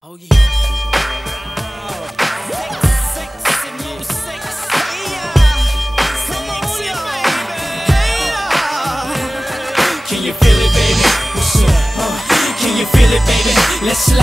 Oh yeah. Can you feel it, baby? What's up? Huh? Can you feel it, baby? Let's slide.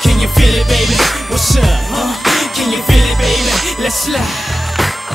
Can you feel it, baby? What's up? Huh? Can you feel it, baby? Let's slide.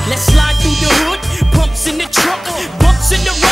Let's slide through the hood, pumps in the truck, bumps in the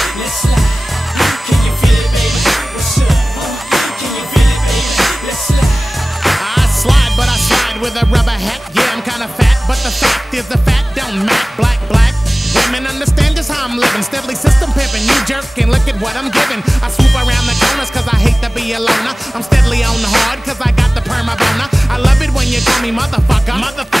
hat. Yeah, I'm kinda fat, but the fact is the fat don't matter. Black, black. Women understand just how I'm living. Steadily system pimping. You jerking, look at what I'm giving. I swoop around the corners cause I hate to be a loner. I'm steadily on the hard cause I got the perma boner. I love it when you call me motherfucker. Motherfucker.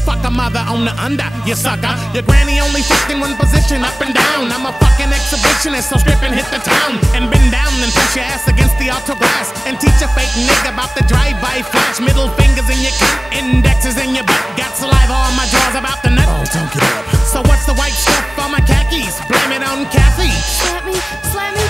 Cause I'm proud to fuck a mother on the under, you sucker. Your granny only fucked in one position, up and down. I'm a fucking exhibitionist, so strip and hit the town. And bend down and push your ass against the auto glass. And teach a fake nigga about the drive-by flash. Middle fingers in your cunt, indexes in your butt. Got saliva on my jaws about the nut. Oh, don't get up. So what's the white stuff on my khakis? Blame it on Kathy. Slap me, slap me, slap me.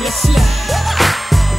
Let's slide.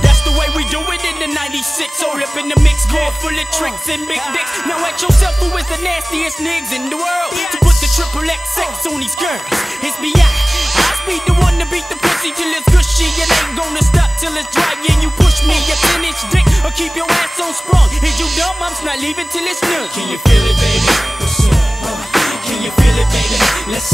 That's the way we do it in the 96. All up in the mix, drawer full of tricks and big dicks. Now ask yourself who is the nastiest niggas in the world to put the triple X sex on these girls. It's B.I. I speed the one to beat the pussy till it's gushy. It ain't gonna stop till it's dry and you push me. A 10 inch dick or keep your ass on sprung. Is you dumb? I'm not leaving till it's done. Can you feel it, baby? What's up? Huh? Can you feel it, baby? Let's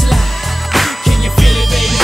slide. Can you feel it, baby?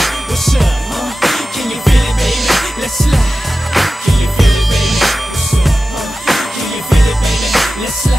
Let's slide.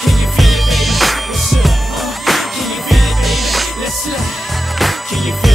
Can you feel it, baby? What's up? Huh? Can you feel it, baby? Let's slide. Can you feel it,